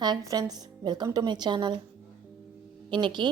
Hi friends welcome to my channel இன்றைக்கி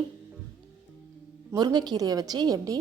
முருங்கைக்கீரையை வச்சு எப்படி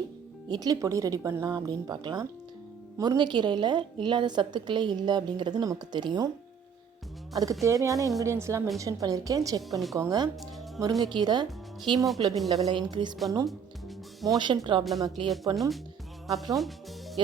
இட்லி பொடி ரெடி பண்ணலாம் அப்படின்னு பார்க்கலாம். முருங்கைக்கீரையில் இல்லாத சத்துக்களே இல்லை அப்படிங்கிறது நமக்கு தெரியும். அதுக்கு தேவையான இன்க்ரீடியன்ஸ்லாம் மென்ஷன் பண்ணியிருக்கேன். செக் பண்ணிக்கோங்க. முருங்கைக்கீரை ஹீமோக்ளோபின் லெவலை இன்க்ரீஸ் பண்ணும். மோஷன் ப்ராப்ளமை க்ளியர் பண்ணும். அப்புறம்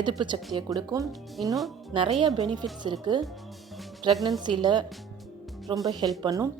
எதிர்ப்பு சக்தியை கொடுக்கும். இன்னும் நிறைய பெனிஃபிட்ஸ் இருக்குது ப்ரெக்னன்சியில் ரொம்ப ஹெல்ப் பண்ணும்.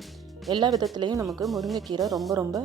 எல்லா விதத்துலேயும் நமக்கு முருங்கைக்கீரை ரொம்ப ரொம்ப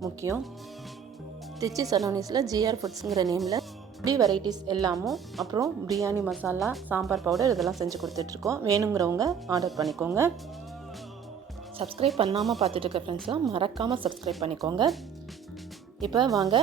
முக்கியம். திருச்சி சலோனிஸில் ஜிஆர் ஃபுட்ஸுங்கிற நேமில் இப்படி வெரைட்டிஸ் எல்லாமும் அப்புறம் பிரியாணி மசாலா சாம்பார் பவுடர் இதெல்லாம் செஞ்சு கொடுத்துட்ருக்கோம். வேணுங்கிறவங்க ஆர்டர் பண்ணிக்கோங்க. சப்ஸ்கிரைப் பண்ணாமல் பார்த்துட்டு இருக்க ஃப்ரெண்ட்ஸ்லாம் மறக்காமல் சப்ஸ்கிரைப் பண்ணிக்கோங்க. இப்போ வாங்க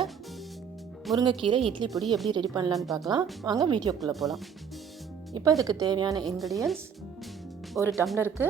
முருங்கைக்கீரை இட்லி பொடி எப்படி ரெடி பண்ணலான்னு பார்க்கலாம். வாங்க வீடியோக்குள்ளே போகலாம் இப்போ இதுக்கு தேவையான இன்க்ரீடியன்ஸ் ஒரு டம்ளருக்கு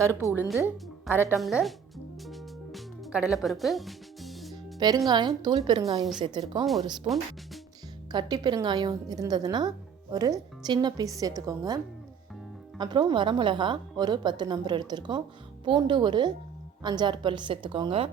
கருப்பு உளுந்து அரை டம்ளர் கடலைப்பருப்பு பெருங்காயம் தூள் பெருங்காயம் சேர்த்துருக்கோம் ஒரு ஸ்பூன். கட்டி பெருங்காயம் இருந்ததுன்னா ஒரு சின்ன பீஸ் சேர்த்துக்கோங்க. அப்புறம் வரமிளகா ஒரு பத்து நம்பர் எடுத்திருக்கோம். பூண்டு ஒரு அஞ்சாறு பல் சேர்த்துக்கோங்க.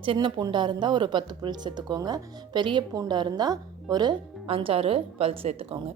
சின்ன பூண்டாக இருந்தால் ஒரு பத்து புல் சேர்த்துக்கோங்க. பெரிய பூண்டாக இருந்தால் ஒரு அஞ்சாறு பல் சேர்த்துக்கோங்க.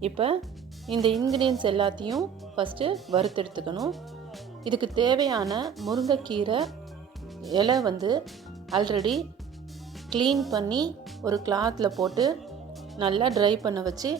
இப்போ இந்த இன்க்ரீடியன்ஸ் எல்லாத்தையும் ஃபஸ்ட்டு வறுத்தெடுத்துக்கணும். இதுக்கு தேவையான முருங்கைக்கீரை இலை வந்து ஆல்ரெடி க்ளீன் பண்ணி ஒரு கிளாத்தில் போட்டு நல்லா ட்ரை பண்ண வச்சு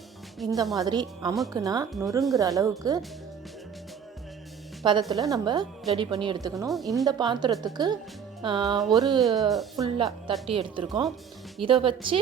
இந்த மாதிரி அமுக்குனா நொறுங்குற அளவுக்கு பதத்தில் நம்ம ரெடி பண்ணி எடுத்துக்கணும். இந்த பாத்திரத்துக்கு ஒரு ஃபுல்லாக தட்டி எடுத்திருக்கோம். இதை வச்சு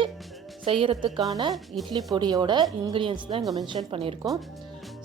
செய்கிறதுக்கான இட்லி பொடியோட இன்க்ரீடியன்ஸ் தான் இங்கே மென்ஷன் பண்ணியிருக்கோம்.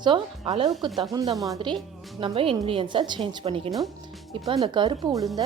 ஸோ அளவுக்கு தகுந்த மாதிரி நம்ம இன்க்ரீடியன்ஸை சேஞ்ச் பண்ணிக்கணும். இப்போ அந்த கருப்பு உளுந்த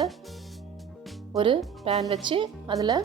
ஒரு பேன் வச்சு அதில்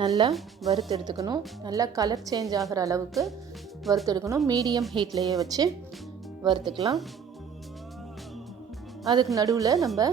நல்லா வறுத்து எடுத்துக்கணும். நல்லா கலர் சேஞ்ச் ஆகிற அளவுக்கு வறுத்து எடுக்கணும். மீடியம் ஹீட்லேயே வச்சு வறுத்துக்கலாம். அதுக்கு நடுவில் நம்ம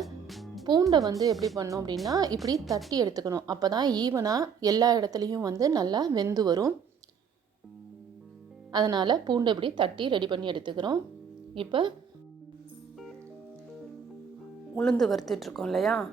பூண்டை வந்து எப்படி பண்ணோம் அப்படின்னா இப்படி தட்டி எடுத்துக்கணும். அப்போ தான் ஈவனாக எல்லா இடத்துலையும் வந்து நல்லா வெந்து வரும். அதனால் பூண்டை இப்படி தட்டி ரெடி பண்ணி எடுத்துக்கிறோம். இப்போ உளுந்து வறுத்துட்ருக்கோம் இல்லையா?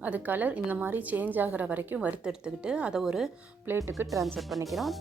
அது கலர் இந்த மாதிரி சேஞ்ச் ஆகிற வரைக்கும் வறுத்து எடுத்துக்கிட்டு அதை ஒரு பிளேட்டுக்கு ட்ரான்ஸ்ஃபர் பண்ணிக்கிறோம்.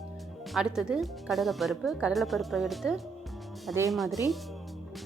அடுத்தது கடலைப்பருப்பு. கடலைப்பருப்பை எடுத்து அதே மாதிரி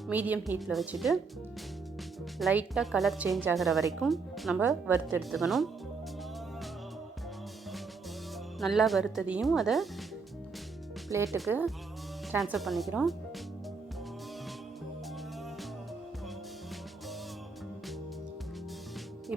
மீடியம் ஹீட்டில் வச்சுட்டு லைட்டாக கலர் சேஞ்ச் ஆகிற வரைக்கும் நம்ம வறுத்து எடுத்துக்கணும். நல்லா வறுத்ததையும் அதை பிளேட்டுக்கு ட்ரான்ஸ்ஃபர் பண்ணிக்கிறோம்.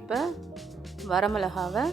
இப்போ வரமிளகாவை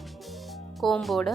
கோம்போட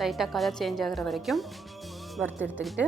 லைட்டாக கலர் சேஞ்ச் ஆகிற வரைக்கும் வறுத்து எடுத்துக்கிட்டு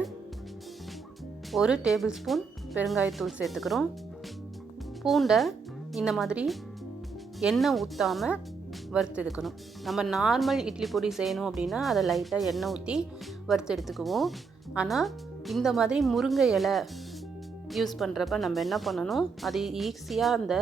ஒரு டேபிள் ஸ்பூன் பெருங்காயத்தூள் சேர்த்துக்கிறோம். பூண்டை இந்த மாதிரி எண்ணெய் ஊற்றாமல் வறுத்து எடுக்கணும். நம்ம நார்மல் இட்லி பொடி செய்யணும் அப்படின்னா அதை லைட்டாக எண்ணெய் ஊற்றி வறுத்து எடுத்துக்குவோம். ஆனால் இந்த மாதிரி முருங்கை இலை யூஸ் பண்ணுறப்ப நம்ம என்ன பண்ணணும்? அது ஈஸியாக அந்த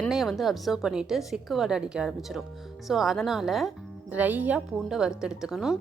எண்ணெயை வந்து அப்சர்வ் பண்ணிவிட்டு சிக்கு வடை அடிக்க ஆரம்பிச்சிடும் ஸோ அதனால் ட்ரையாக பூண்டை வறுத்து எடுத்துக்கணும்.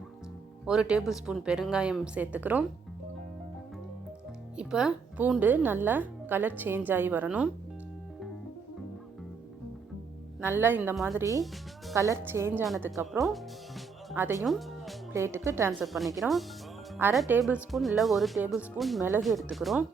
ஒரு டேபிள் ஸ்பூன் பெருங்காயம் சேர்த்துக்கிறோம். இப்போ பூண்டு நல்லா கலர் சேஞ்ச் ஆகி வரணும். நல்லா இந்த மாதிரி கலர் சேஞ்ச் ஆனதுக்கப்புறம் அதையும் பிளேட்டுக்கு ட்ரான்ஸ்ஃபர் பண்ணிக்கிறோம். அரை டேபிள் ஸ்பூன் இல்லை ஒரு டேபிள் ஸ்பூன் மிளகு எடுத்துக்கிறோம்.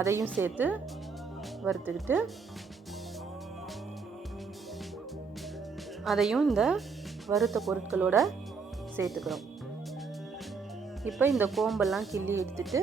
அதையும் சேர்த்து வறுத்துக்கிட்டு அதையும் இந்த வறுத்த பொருட்களோட சேர்த்துக்கிறோம். இப்போ இந்த கோம்பெல்லாம் கிள்ளி எடுத்துட்டு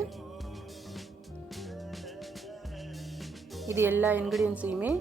இது எல்லா இன்க்ரீடியன்ஸையுமே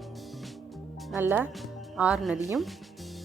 நல்லா ஆறுனதையும்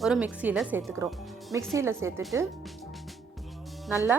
ஒரு மிக்சியில் சேர்த்துக்கிறோம். மிக்சியில் சேர்த்துட்டு நல்லா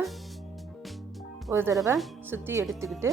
ஒரு தடவை சுற்றி எடுத்துக்கிட்டு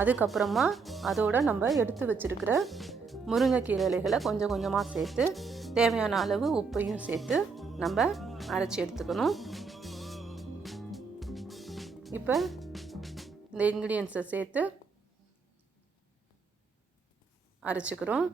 அதுக்கப்புறமா அதோட நம்ம எடுத்து வச்சிருக்கிற முருங்கைக்கீரை இலைகளை கொஞ்சம் கொஞ்சமாக சேர்த்து தேவையான அளவு உப்பையும் சேர்த்து நம்ம அரைச்சி எடுத்துக்கணும். இப்போ இந்த இன்க்ரீடியன்ஸை சேர்த்து அரைச்சிக்கிறோம்.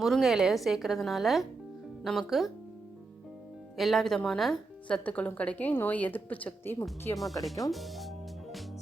முருங்கை இலையை சேர்க்கறதுனால நமக்கு எல்லா விதமான சத்துக்களும் கிடைக்கும் நோய் எதிர்ப்பு சக்தி முக்கியமாக கிடைக்கும்.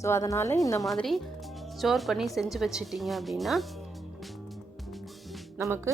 ஸோ அதனால் இந்த மாதிரி ஸ்டோர் பண்ணி செஞ்சு வச்சிட்டிங்க அப்படின்னா நமக்கு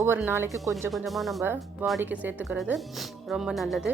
ஒவ்வொரு நாளைக்கு கொஞ்சம் கொஞ்சமாக நம்ம பாடிக்கு சேர்த்துக்கிறது ரொம்ப நல்லது.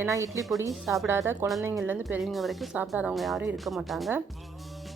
ஏன்னா இட்லி பொடி சாப்பிடாத குழந்தைங்கள்லேருந்து பெரியவங்க வரைக்கும் சாப்பிடாதவங்க யாரும் இருக்க மாட்டாங்க.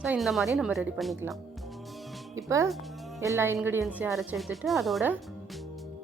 ஸோ இந்த மாதிரி நம்ம ரெடி பண்ணிக்கலாம். இப்போ எல்லா இன்க்ரீடியன்ஸையும் அரைச்சி எடுத்துகிட்டு அதோட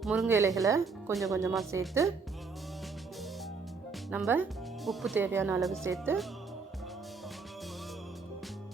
முருங்கை இலைகளை கொஞ்சம் கொஞ்சமாக சேர்த்து நம்ம உப்பு தேவையான அளவு சேர்த்து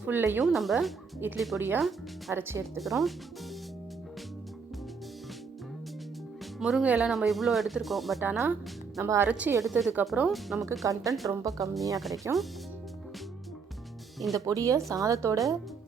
ஃபுல்லையும் நம்ம இட்லி பொடியாக அரைச்சி எடுத்துக்கிறோம். முருங்கை இலை நம்ம இவ்வளோ எடுத்துருக்கோம். பட் ஆனால் நம்ம அரைச்சி எடுத்ததுக்கப்புறம் நமக்கு கண்டென்ட் ரொம்ப கம்மியாக கிடைக்கும். இந்த பொடியை சாதத்தோட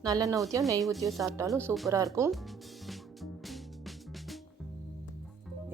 நல்லெண்ணெய் ஊற்றியோ நெய் ஊற்றியோ சாப்பிட்டாலும் சூப்பராக இருக்கும்.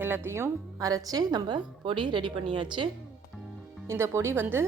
எல்லாத்தையும் அரைச்சி நம்ம பொடி ரெடி பண்ணியாச்சு. இந்த பொடி வந்து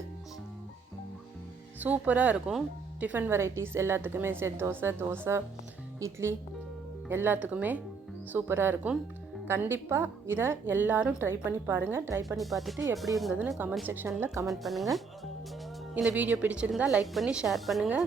சூப்பராக இருக்கும். டிஃபன் வெரைட்டிஸ் எல்லாத்துக்குமே சரி தோசை தோசை இட்லி எல்லாத்துக்குமே சூப்பராக இருக்கும். கண்டிப்பாக இதை எல்லோரும் ட்ரை பண்ணி பாருங்கள் ட்ரை பண்ணி பார்த்துட்டு எப்படி இருந்ததுன்னு கமெண்ட் செக்ஷனில் கமெண்ட் பண்ணுங்கள் இந்த வீடியோ பிடிச்சிருந்தா லைக் பண்ணி ஷேர் பண்ணுங்கள்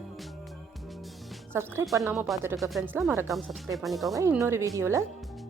சப்ஸ்கிரைப் பண்ணாமல் பார்த்துட்டு இருக்க ஃப்ரெண்ட்ஸ்லாம் மறக்காமல் சப்ஸ்கிரைப் பண்ணிக்கோங்க. இன்னொரு வீடியோவில்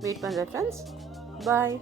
மீட் பண்ணுறேன் ஃப்ரெண்ட்ஸ் பாய்